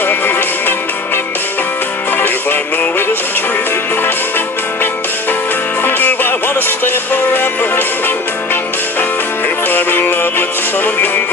If I know it isn't true, do I want to stay forever? If I'm in love with someone new,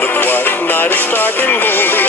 the quiet night is dark and lonely.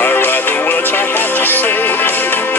I write the words I have to say.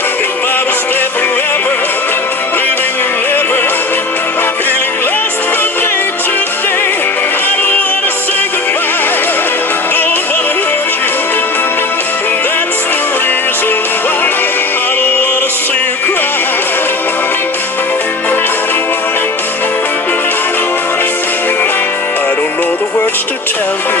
words to tell you.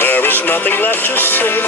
There is nothing left to say.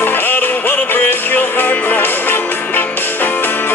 I don't want to break your heart now.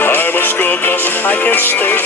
I must go cause I can't stay.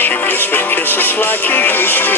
She gives me kisses like you used to.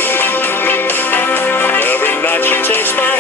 Every night she takes my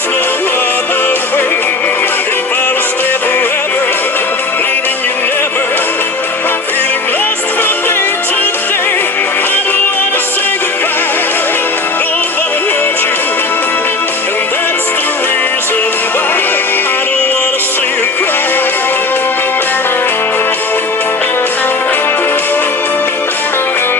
slow.